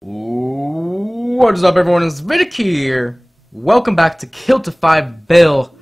What is up everyone, it's Vihtic here. Welcome back to Kill to 5 Bill.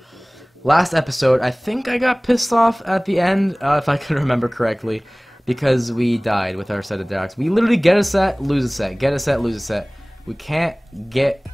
Last episode, I think I got pissed off at the end, uh, if I can remember correctly, because we died with our set of decks. We literally get a set, lose a set, get a set, lose a set. We can't get,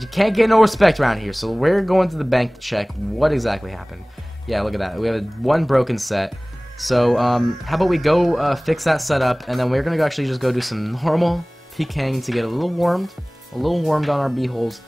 you can't get no respect around here, so we're going to the bank to check what exactly happened. Yeah, look at that, we have a one broken set. So, um, how about we go uh, fix that setup, and then we're gonna actually just go do some normal PKing to get a little warmed, a little warmed on our B-holes,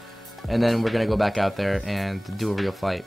and then we're to go back out there and do a real fight.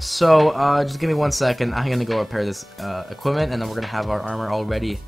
So, uh, just give me one second. I'm to go repair this uh, equipment, and then we're to have our armor all ready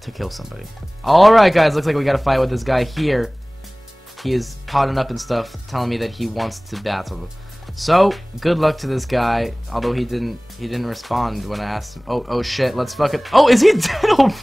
to kill somebody. Alright, guys, looks like we got to fight with this guy here. He is potting up and stuff, telling me that he wants to battle. So, good luck to this guy, although he didn't he didn't respond when I asked him. Oh, oh shit, let's fuck it. Oh, is he dead?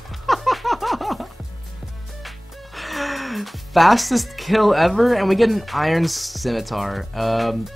Fastest kill ever, and we get an iron scimitar. Um,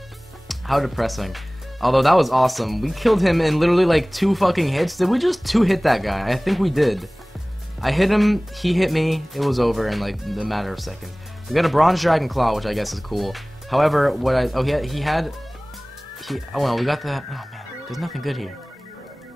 how depressing. Although that was awesome. We killed him in literally like two fucking hits. Did we just two hit that guy? I think we did. I hit him, he hit me, it was over in like the matter of seconds. We got a bronze dragon claw, which I guess is cool. However, what I oh he had, he had he oh well we got that oh man there's nothing good here.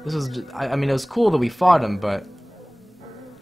This was just, I, I mean it was cool that we fought him, but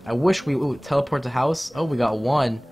I wish we ooh, teleport to house. Oh we got one.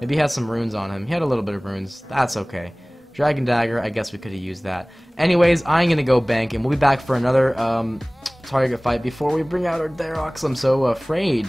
Maybe he had some runes on him. He had a little bit of runes. That's okay. Dragon Dagger, I guess we could have used that. Anyways, I'm gonna go bank, and we'll be back for another um, target fight before we bring out our Dharok. I'm so afraid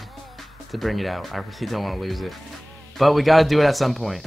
to bring it out. I really don't want to lose it. But we gotta do it at some point.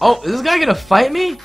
Oh, is this guy gonna fight me?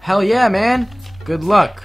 Hell yeah, man. Good luck.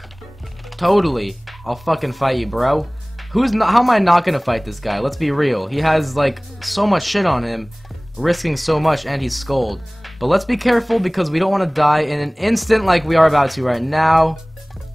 Totally. I'll fucking fight you, bro. Who's not, how am I not gonna fight this guy? Let's be real. He has, like, so much shit on him risking so much and he's skulled. But let's be careful because we don't want to die in an instant like we are about to right now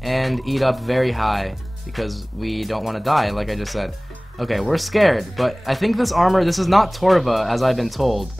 and eat up very high because we don't want to die like I just said. Okay, we're scared, but I think this armor, this is not Torva as I've been told.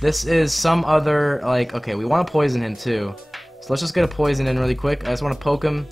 This is some other, like, okay, we want to poison him too. So let's just get a poison in really quick. I just want to poke him,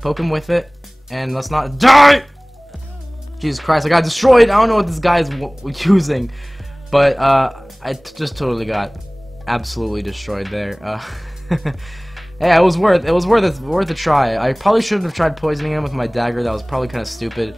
poke him with it, and let's not die! Jesus Christ, I got destroyed! I don't know what this guy is using. But uh, I just totally got absolutely destroyed there. Uh, hey, it was worth it was worth worth a try. I probably shouldn't have tried poisoning him with my dagger. That was probably kind of stupid.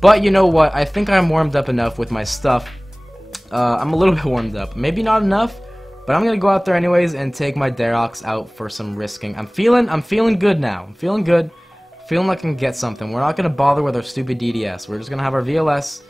But you know what? I think I'm warmed up enough with my stuff. Uh, I'm a little bit warmed up. Maybe not enough, but I'm gonna go out there anyways and take my Dharok's out for some risking. I'm feeling I'm feeling good now. I'm feeling good. Feeling like I can get something. We're not gonna bother with our stupid DDS. We're just gonna have our VLS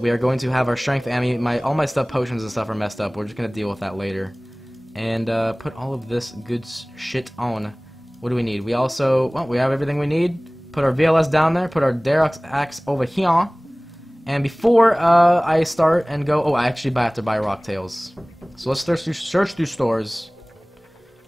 we are going to have our strength ammo. My all my stuff potions and stuff are messed up. We're just gonna deal with that later, and uh, put all of this good shit on. What do we need? We also well, we have everything we need. Put our VLS down there. Put our Dharok's axe over here. And before uh, I start and go, oh, I actually have to buy rock tails. So let's search through, search through stores.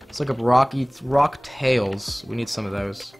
Let's look up rocky rock tails. We need some of those.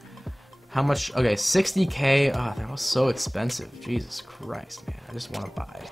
How much? Okay, 60k. Oh, ah, that was so expensive. Jesus Christ, man. I just want to buy.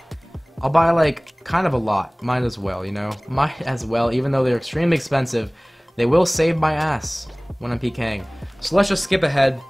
I'll buy, like, kind of a lot. Might as well, you know? Might as well, even though they're extremely expensive. They will save my ass when I'm PKing. So let's just skip ahead,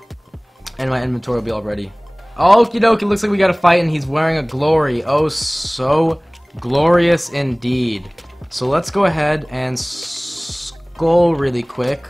and my inventory will be all ready. Okie dokie, looks like we got a fight, and he's wearing a glory. Oh, so glorious indeed. So let's go ahead and skull really quick.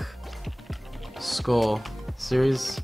Skull. Series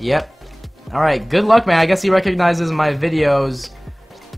Yep. Alright, good luck, man. I guess he recognizes my videos.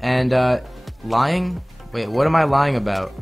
And, uh, lying? Wait, what am I lying about?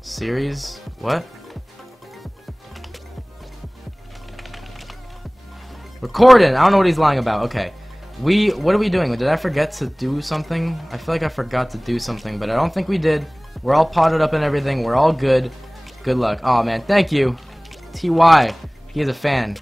Series? What? Recording! I don't know what he's lying about. Okay. We, what are we doing? Did I forget to do something? I feel like I forgot to do something, but I don't think we did. We're all potted up and everything. We're all good. Good luck. Oh man, thank you. TY. He is a fan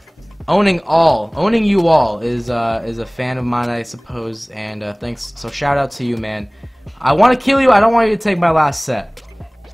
owning all, owning you all is uh, is a fan of mine, I suppose. And uh, thanks. So shout out to you, man. I want to kill you. I don't want you to take my last set.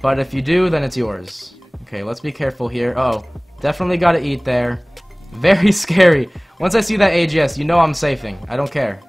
But if you do, then it's yours. Okay, let's be careful here. Oh, definitely got to eat there. Very scary. Once I see that AGS, you know I'm safing. I don't care.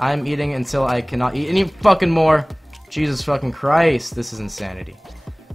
I'm eating until I cannot eat any fucking more. Jesus fucking Christ. This is insanity.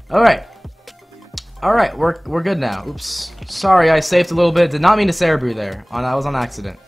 Alright. Alright, we're, we're good now. Oops. Sorry, I saved a little bit. Did not mean to Sara brew there. Oh, on, I was on accident.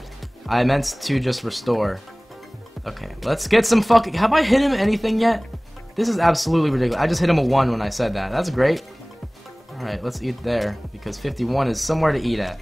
I meant to just restore. Okay, let's get some fucking... Have I hit him anything yet? This is absolutely ridiculous. I just hit him a 1 when I said that. That's great. Alright, let's eat there, because 51 is somewhere to eat at.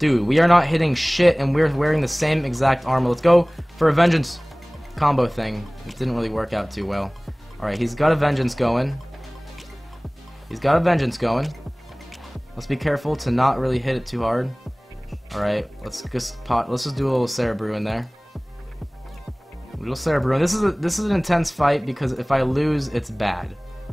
Dude, we are not hitting shit, and we're wearing the same exact armor. Let's go for a Vengeance combo thing. It didn't really work out too well. Alright, he's got a Vengeance going. He's got a Vengeance going. Let's be careful to not really hit it too hard. Alright, let's just pot let's just do a little Sara brew in there. A little Sara brew. This is a, this is an intense fight because if I lose, it's bad.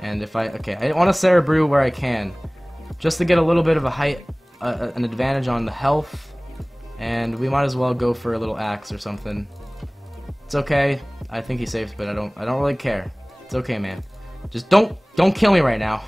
And if I okay, I want a Sara brew where I can. Just to get a little bit of a height uh, an advantage on the health. And we might as well go for a little axe or something. It's okay. I think he safe, but I don't I don't really care. It's okay, man. Just don't don't kill me right now.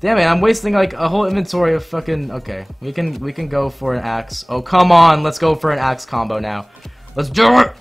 Damn it, I'm wasting like a whole inventory of fucking okay. We can we can go for an axe. Oh come on, let's go for an axe combo now. Let's do it!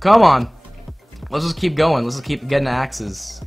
Come on. Let's just keep going. Let's just keep getting axes.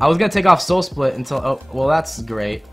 I was gonna take off Soul Split until oh well that's great.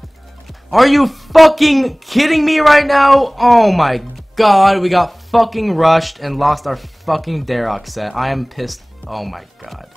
Are you fucking kidding me right now? Oh my god, we got fucking rushed and lost our fucking Dharok set. I am pissed. Oh my god.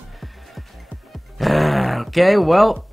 Okay, well,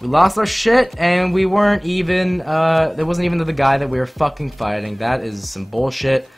we lost our shit and we weren't even, uh, there wasn't even the guy that we were fucking fighting. That is some bullshit.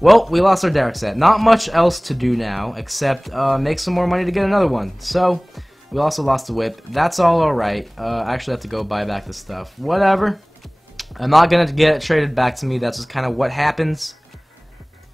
Well, we lost our Dharok set. Not much else to do now, except uh, make some more money to get another one. So, we also lost the whip. That's all alright. Uh, I actually have to go buy back the stuff. Whatever. I'm not gonna get it traded back to me. That's just kind of what happens.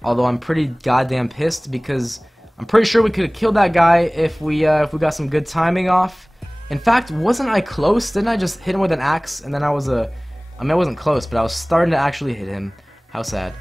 Although I'm pretty goddamn pissed because I'm pretty sure we could have killed that guy if we uh, if we got some good timing off. In fact, wasn't I close? Didn't I just hit him with an axe and then I was a... I mean, I wasn't close, but I was starting to actually hit him. How sad.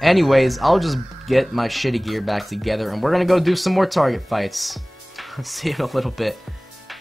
Anyways, I'll just get my shitty gear back together and we're gonna go do some more target fights. See in a little bit.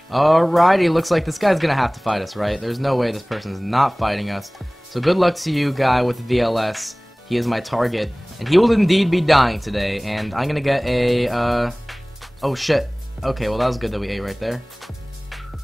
Alrighty, looks like this guy's gonna have to fight us, right? There's no way this person is not fighting us. So good luck to you, guy with VLS. He is my target. And he will indeed be dying today. And I'm gonna get a, uh... Oh, shit. Okay, well that was good that we ate right there.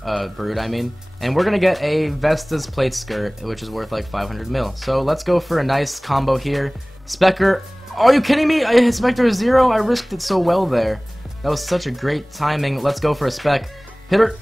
Uh, brood, I mean. And we're gonna get a Vesta's plate skirt, which is worth like 500 mil. So let's go for a nice combo here. Specker... Are you kidding me? I hit Spectre zero? I risked it so well there. That was such a great timing. Let's go for a spec. Hit her.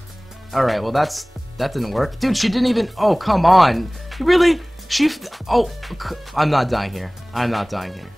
Alright, well that's... That didn't work. Dude, she didn't even... Oh, come on. Really? She... Oh, I'm not dying here. I'm not dying here.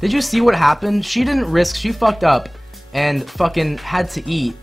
Did you see what happened? She didn't risk. She fucked up and fucking had to eat.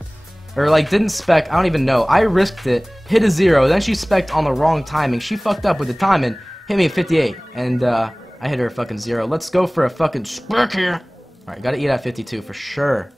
Or like didn't spec. I don't even know. I risked it. Hit a zero. Then she specced on the wrong timing. She fucked up with the timing. Hit me at 58. And uh, I hit her a fucking zero. Let's go for a fucking spec here. Alright, gotta eat at 52 for sure.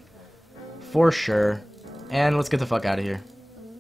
For sure. And let's get the fuck out of here.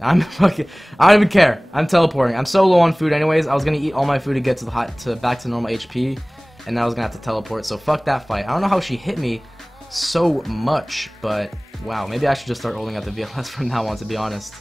I'm fucking. I don't even care. I'm teleporting. I'm so low on food, anyways. I was gonna eat all my food to get to the hot to back to normal HP, and now I was gonna have to teleport. So fuck that fight. I don't know how she hit me so much, but wow. Maybe I should just start rolling out the VLS from now on. To be honest,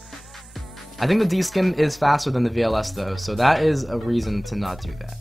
I think the D skin is faster than the VLS though, so that is a reason to not do that.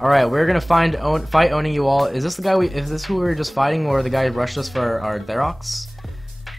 All right, we're gonna find own, fight owning you all. Is this the guy we? Is this who we were just fighting, or the guy who rushed us for our, our Dharok's?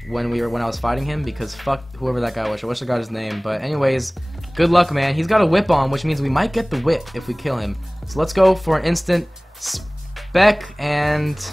When we were when I was fighting him because fuck whoever that guy was. I wish I got his name. But anyways, good luck, man. He's got a whip on, which means we might get the whip if we kill him. So let's go for an instant spec and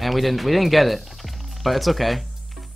and we didn't we didn't get it, but it's okay.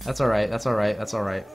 That's all right. That's all right. That's all right.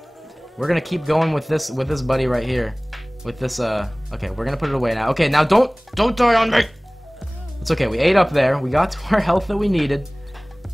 We're gonna keep going with this with this buddy right here. With this uh okay, we're gonna put it away now. Okay, now don't don't die on me. It's okay. We ate up there. We got to our health that we needed.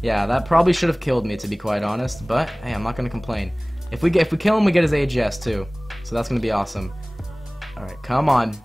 Yeah, that probably should have killed me to be quite honest, but hey, I'm not gonna complain. If we get if we kill him, we get his AGS too, so that's gonna be awesome. All right, come on.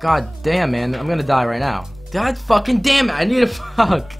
God damn, man, I'm gonna die right now. God fucking damn it, I need a fuck.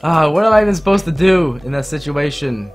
Uh, what am I even supposed to do in that situation?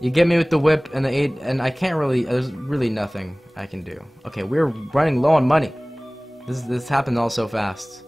You get me with the whip and the aid, and I can't really. There's really nothing I can do. Okay, we're running low on money. This this happened all so fast.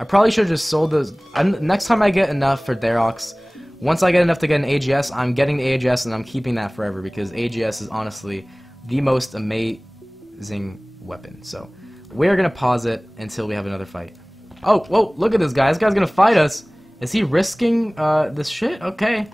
I probably should have just sold those. I'm, next time I get enough for Dharok's, once I get enough to get an AGS, I'm getting the AGS and I'm keeping that forever because AGS is honestly the most amazing weapon. So we're gonna pause it until we have another fight. Oh, whoa! Look at this guy. This guy's gonna fight us. Is he risking uh, this shit? Okay.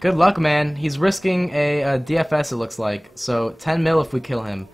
Good luck, man. He's risking a, a, DFS, it looks like. So 10 mil if we kill him.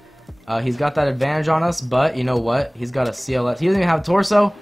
Uh, he's got that advantage on us, but you know what? He's got a CLS. He doesn't even have torso.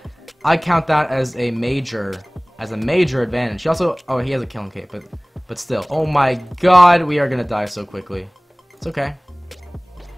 I count that as a major, as a major advantage. He also, oh, he has a killing cape, but But still, oh my god, we are gonna die so quickly. It's okay.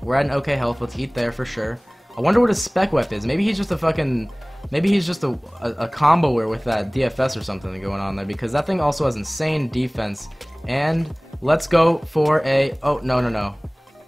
We're at an okay health. Let's eat there for sure. I wonder what his spec whip is. Maybe he's just a fucking... Maybe he's just a, a, a comboer with that DFS or something going on there because that thing also has insane defense. And let's go for a... Oh, no, no, no.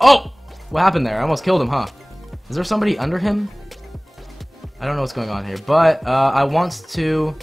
Oh! What happened there? I almost killed him, huh? Is there somebody under him? I don't know what's going on here, but uh, I want to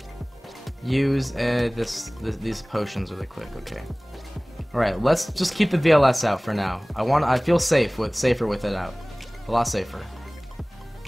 use uh, this, this these potions really quick. Okay. All right, let's just keep the VLS out for now. I want I feel safe with safer with it out. A lot safer.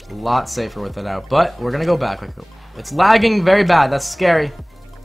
A lot safer with it out. But we're gonna go back. It's lagging very bad. That's scary.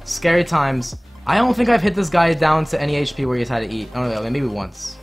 Scary times. I don't think I've hit this guy down to any HP where he's had to eat. Oh no, maybe once.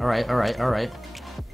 All right, all right, all right,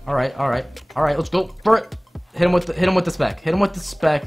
all right, all right, all right. Let's go for it. Hit him with the, hit him with the spec. Hit him with the spec.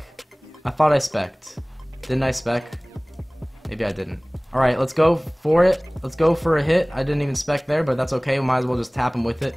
I thought I specced. Didn't I spec? Maybe I didn't. Alright, let's go for it. Let's go for a hit. I didn't even spec there, but that's okay. We might as well just tap him with it.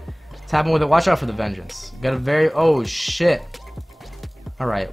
Tap him with it. Watch out for the vengeance. Got a very... Oh, shit. Alright.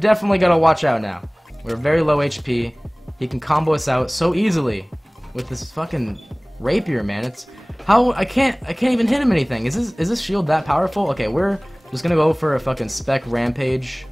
Definitely gotta watch out now. We're very low HP. He can combo us out so easily with this fucking rapier, man. It's... How... I can't... I can't even hit him anything. Is this... Is this shield that powerful? Okay, we're... Just gonna go for a fucking spec rampage.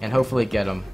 And hopefully get him.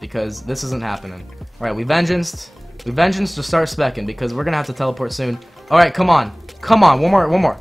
Because this isn't happening. Alright, we vengeanced. We vengeance to start specking because we're gonna have to teleport soon. Alright, come on. Come on, one more, one more.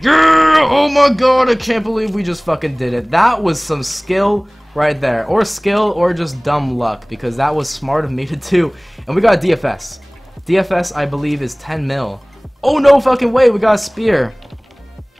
Yeah! Oh my god, I can't believe we just fucking did it. That was some skill right there. Or skill or just dumb luck because that was smart of me to do. And we got DFS. DFS, I believe, is 10 mil. Oh no fucking way, we got a spear.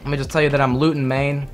Let me just tell you that I'm looting main.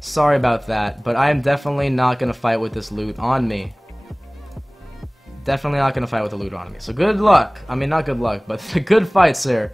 Sorry about that, but I am definitely not going to fight with this loot on me. Definitely not going to fight with the loot on me. So good luck. I mean, not good luck, but good fight, sir.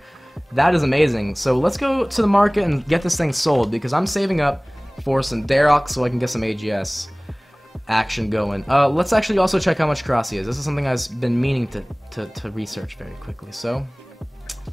That is amazing. So let's go to the market and get this thing sold, because I'm saving up for some Dharok so I can get some AGS action going. Uh, let's actually also check how much Korasi is. This is something I've been meaning to, to, to research very quickly. So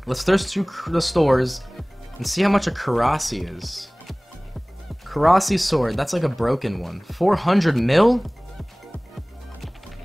let's search through the stores and see how much a Korasi is. Korasi sword, that's like a broken one. 400 mil?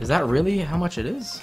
Is that really how much it is?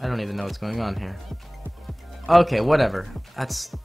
I don't even know what's going on here. Okay, whatever. That's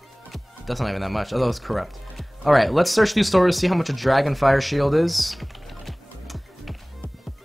that's not even that much. Although it's corrupt. Alright, let's search these stores, see how much a Dragon Fire Shield is.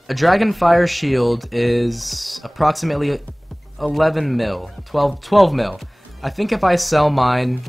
A Dragon Fire Shield is approximately 11 mil. 12, 12 mil. I think if I sell mine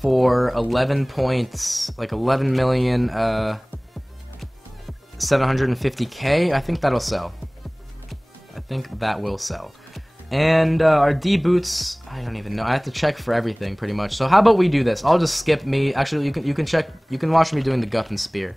for 11 points, like 11 million, uh, 750k, I think that'll sell. I think that will sell. And uh, our D boots, I don't even know. I have to check for everything pretty much. So how about we do this? I'll just skip me. Actually, you can you can check. You can watch me doing the Guthan spear,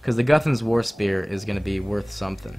because the Guthan's war spear is gonna be worth something.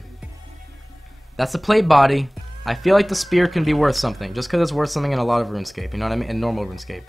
That's a plate body. I feel like the spear can be worth something, just because it's worth something in a lot of RuneScape, you know what I mean? In normal RuneScape.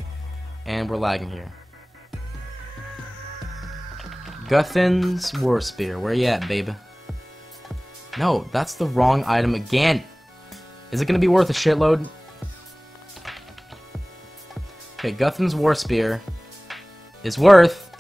And we're lagging here. Guthan's War Spear, where you at, babe? No, that's the wrong item again. Is it gonna be worth a shitload? Okay, Guthan's War Spear is worth...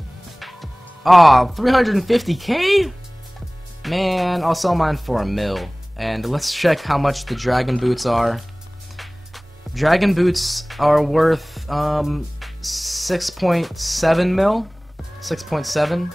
Aw, oh, 350k? Man, I'll sell mine for a mill. And let's check how much the dragon boots are. Dragon boots are worth um, 6.7 mil, 6.7,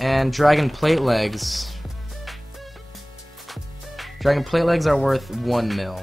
and dragon plate legs. Dragon plate legs are worth 1 mil.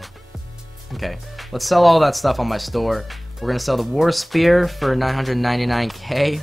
Okay, let's sell all that stuff on my store. We're gonna sell the war spear for 999k.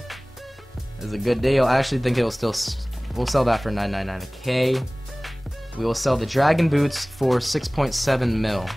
That's a good deal. I actually think it'll still. We'll sell that for 999k. We will sell the dragon boots for 6.7 mil.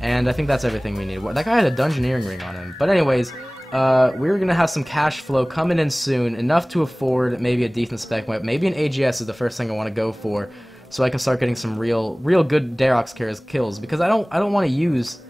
And I think that's everything we need. That guy had a dungeoneering ring on him. But anyways, uh, we're going to have some cash flow coming in soon, enough to afford maybe a decent spec whip. Maybe an AGS is the first thing I want to go for, so I can start getting some real real good Dharok's kills. Because I don't I don't want to use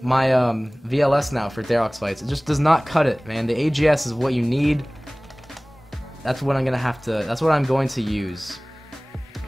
my um, VLS now for Dharok's fights. It just does not cut it, man. The AGS is what you need. That's what I'm to have to... That's what I'm going to use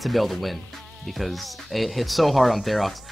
to be able to win because it hits so hard on Dharok's.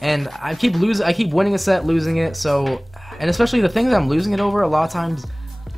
And I keep losing, I keep winning a set, losing it. So, and especially the things I'm losing it over, a lot of times,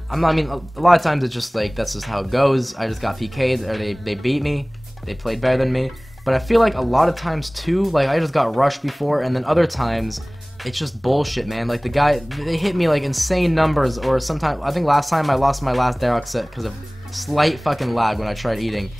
I'm not, I mean, a lot of times it's just like that's just how it goes. I just got PK'd or they they beat me, they played better than me. But I feel like a lot of times too, like I just got rushed before, and then other times it's just bullshit, man. Like the guy, they hit me like insane numbers, or sometimes I think last time I lost my last Dharok set because of slight fucking lag when I tried eating,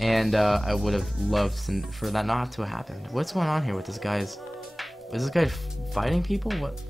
and uh, I would have loved for that not to happen. What's going on here with this guy's? Is this guy fighting people? What?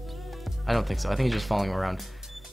I don't think so. I think he's just following around.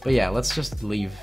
But yeah, let's just leave.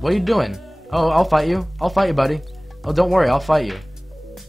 What are you doing? Oh, I'll fight you. I'll fight you, buddy. Oh, don't worry. I'll fight you.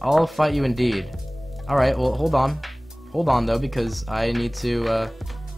I'll fight you indeed. Alright, well, hold on. Hold on, though, because I need to, uh...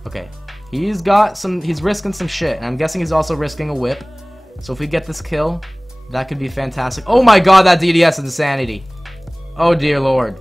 Okay. He's got some... He's risking some shit, and I'm guessing he's also risking a whip. So if we get this kill, that could be fantastic. Oh my god, that DDS insanity. Oh, dear lord.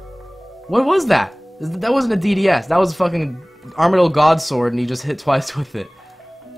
What was that? That wasn't a DDS. That was a fucking Armadyl God Sword, and he just hit twice with it.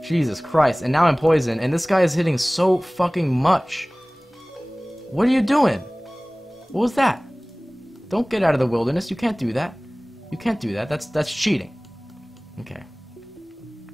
Jesus Christ. And now I'm poisoned, and this guy is hitting so fucking much. What are you doing? What was that? Don't get out of the wilderness. You can't do that. You can't do that. That's that's cheating. Okay.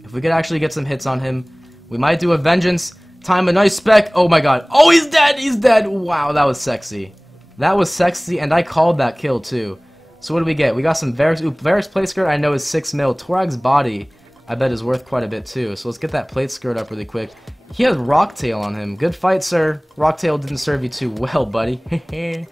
If we could actually get some hits on him, we might do a vengeance. Time a nice spec. Oh my god. Oh, he's dead. He's dead. Wow, that was sexy. That was sexy, and I called that kill too. So what do we get? We got some. Oop, Verac's plate skirt I know is 6 mil. Torag's body I bet is worth quite a bit too. So let's get that plate skirt up really quick. He has Rocktail on him. Good fight, sir. Rocktail didn't serve you too well, buddy.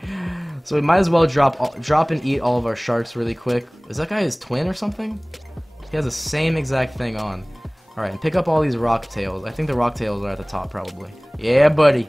so we might as well drop drop and eat all of our sharks really quick. Is that guy his twin or something? He has the same exact thing on. Alright, and pick up all these rocktails. I think the rocktails are at the top, probably. Yeah, buddy.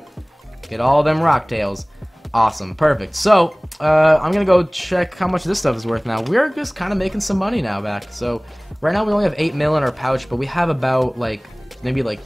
Get all them rocktails. Awesome, perfect. So, uh, I'm gonna go check how much this stuff is worth now. We're just kind of making some money now back. So, right now we only have 8 mil in our pouch, but we have about, like, maybe, like,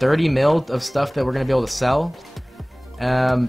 30 mil of stuff that we're gonna be able to sell. Um,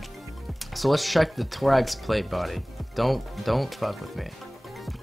so let's check the Torag's plate body. Don't, don't fuck with me.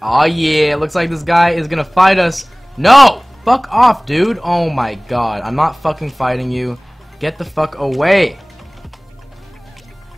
Oh yeah, looks like this guy is gonna fight us. No! Fuck off, dude! Oh my god, I'm not fucking fighting you. Get the fuck away!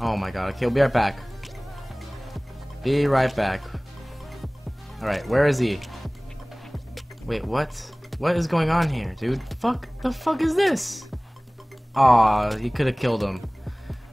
Oh my god. Okay, we'll be right back. Be right back. Alright, where is he? Wait, what? What is going on here, dude? Fuck, the fuck is this? Aw, he could have killed him.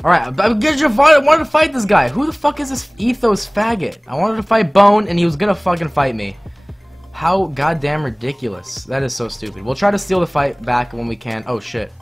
Alright, I wanted to fight this guy. Who the fuck is this ethos faggot? I wanted to fight Bone, and he was gonna fucking fight me. How goddamn ridiculous. That is so stupid. We'll try to steal the fight back when we can. Oh, shit.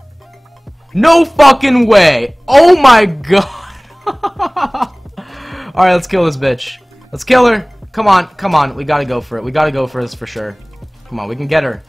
No fucking way! Oh my god! Alright, let's kill this bitch. Let's kill her. Come on, come on. We gotta go for it. We gotta go for this for sure. Come on, we can get her.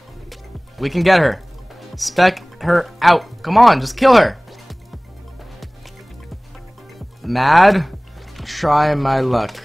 We can get her. Spec her out. Come on, just kill her. Mad? Try my luck.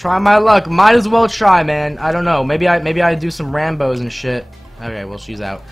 Try my luck. Might as well try, man. I don't know. Maybe I maybe I do some Rambos and shit. Okay, well she's out.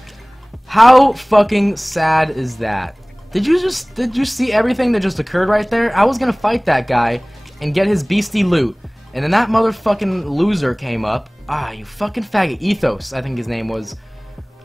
How fucking sad is that? Did you just, did you see everything that just occurred right there? I was gonna fight that guy and get his beastie loot. And then that motherfucking loser came up. Ah, you fucking faggot. Ethos, I think his name was.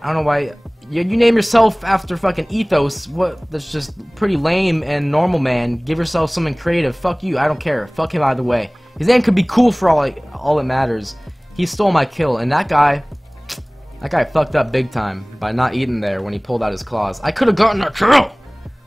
I don't know why. You, you name yourself after fucking Ethos. What? That's just pretty lame and normal, man. Give yourself something creative. Fuck you. I don't care. Fuck him either way. His name could be cool for all, like, all that matters. He stole my kill, and that guy, that guy fucked up big time by not eating there when he pulled out his claws. I could have gotten a kill!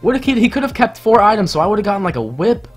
What he, he could have kept four items, so I would have gotten like a whip.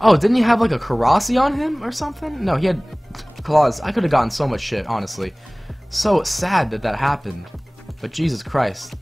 Oh, didn't he have like a Korasi on him or something? No, he had claws. I could have gotten so much shit, honestly. So sad that that happened. But Jesus Christ.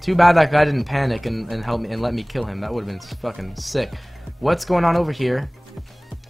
Too bad that guy didn't panic and, and help me and let me kill him. That would have been fucking sick. What's going on over here?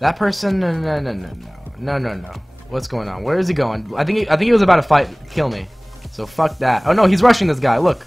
That person? No, no, no, no, no, no, no, no. What's going on? Where is he going? I think he, I think he was about to fight, kill me. So fuck that. Oh no, he's rushing this guy. Look,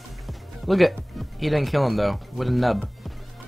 look at he didn't kill him though. What a nub.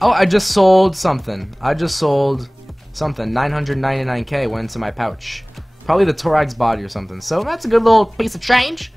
Oh, I just sold something. I just sold something. 999k went into my pouch. Probably the Torag's body or something. So that's a good little piece of change.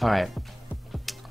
Alright.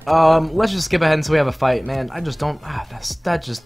Um, let's just skip ahead until we have a fight. Man, I just don't... Ah, that's, that just...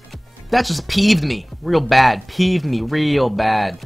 That just peeved me. Real bad. Peeved me real bad.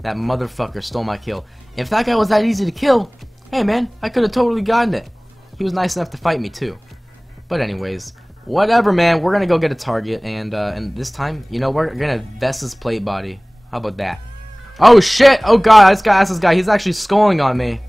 That motherfucker stole my kill. If that guy was that easy to kill, hey man, I could have totally gotten it. He was nice enough to fight me too. But anyways, Whatever, man. We're gonna go get a target, and uh, and this time, you know, we're gonna vest his plate body. How about that? Oh shit! Oh god, this guy, this guy. He's actually scolding on me.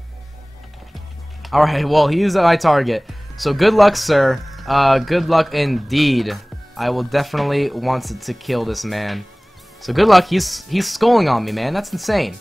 All right, well, he's my target. So good luck, sir. Uh, good luck indeed. I will definitely want to kill this man. So good luck. He's he's sculling on me, man. That's insane.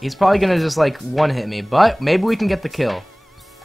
He's probably gonna just like one hit me, but maybe we can get the kill.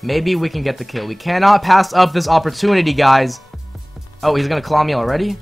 Maybe we can get the kill. We cannot pass up this opportunity, guys. Oh, he's gonna claw me already?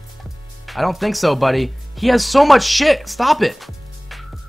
I don't think so, buddy. He has so much shit. Stop it.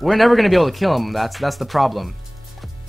We're never gonna be able to kill him. That's that's the problem.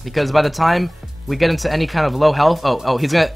Because by the time we get into any kind of low health, oh oh, he's gonna.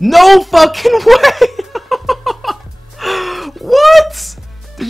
No fucking way!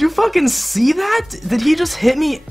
Did you fucking see that? Did he just hit me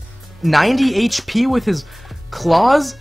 90 HP with his claws?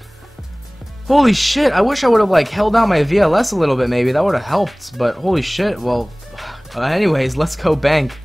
Holy shit, I wish I would have like held down my VLS a little bit maybe, that would have helped, but holy shit, well, uh, anyways, let's go bank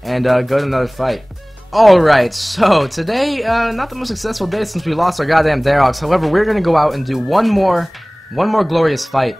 and uh, go to another fight. Alright, so today, uh, not the most successful day since we lost our goddamn Dharok's, however, we're gonna go out and do one more, one more glorious fight.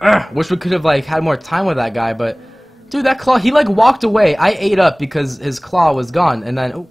Ugh, wish we could have like had more time with that guy, but Dude, that claw, he like walked away. I ate up because his claw was gone, and then, oh,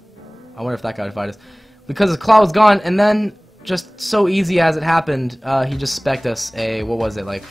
I wonder if that guy would fight us. Because his claw was gone, and then, just so easy as it happened, uh, he just specked us a, what was it, like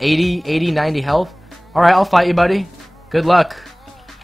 80, 80, 90 health? Alright, I'll fight you, buddy. Good luck.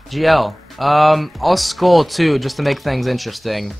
GL. Um, I'll skull too, just to make things interesting.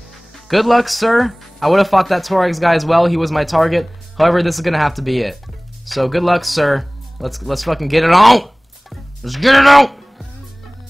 Good luck, sir. I would have fought that Torag's guy as well. He was my target. However, this is gonna have to be it. So good luck, sir. Let's let's fucking get it on. Let's get it out!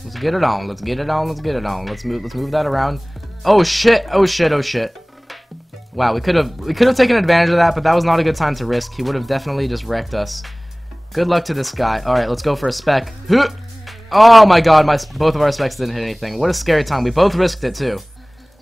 Let's get it on. Let's get it on. Let's get it on. Let's move. Let's move that around. Oh shit! Oh shit! Oh shit! Wow, we could have we could have taken advantage of that, but that was not a good time to risk. He would have definitely just wrecked us. Good luck to this guy. All right, let's go for a spec. Oh my god, my both of our specs didn't hit anything. What a scary time. We both risked it too.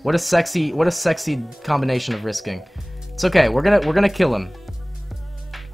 What a sexy what a sexy combination of risking. It's okay. We're gonna we're gonna kill him.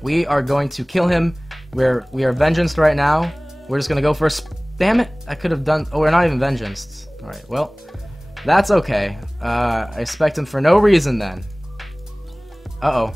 We are going to kill him. We're we are vengeance right now. We're just gonna go for a Damn it! I could have done- Oh, we're not even vengeance. Alright, well, that's okay. Uh, I expect him for no reason then. Uh-oh.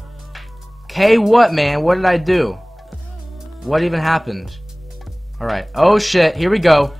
K what, man? What did I do? What even happened? Alright. Oh, shit. Here we go.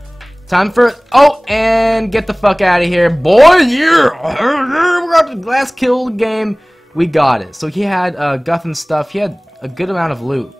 Time for... Oh, and get the fuck out of here. Boy, yeah! We got the last kill game. We got it. So he had uh, Guthan stuff. He had a good amount of loot.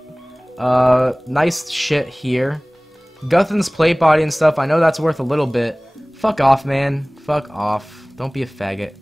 Uh, nice shit here. Guthan's plate body and stuff, I know that's worth a little bit. Fuck off, man. Fuck off. Don't be a faggot.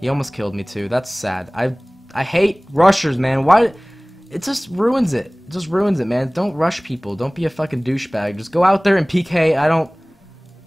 He almost killed me too. That's sad. I I hate rushers, man. Why? It just ruins it. It just ruins it, man. Don't rush people. Don't be a fucking douchebag. Just go out there and PK. I don't...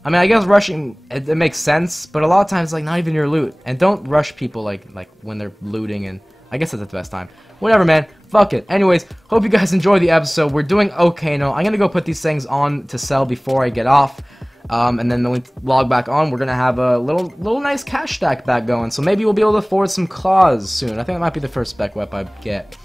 I mean, I guess rushing, it, it makes sense, but a lot of times, like, not even your loot. And don't rush people, like, like when they're looting and I guess that's the best time. Whatever, man. Fuck it. Anyways, hope you guys enjoy the episode. We're doing okay now. I'm gonna go put these things on to sell before I get off. Um, and then when we log back on, we're gonna have a little little nice cash stack back going. So maybe we'll be able to afford some claws soon. I think that might be the first spec wep I get.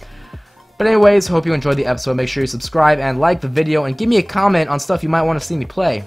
But anyways, hope you enjoyed the episode. Make sure you subscribe and like the video and give me a comment on stuff you might want to see me play.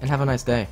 And have a nice day.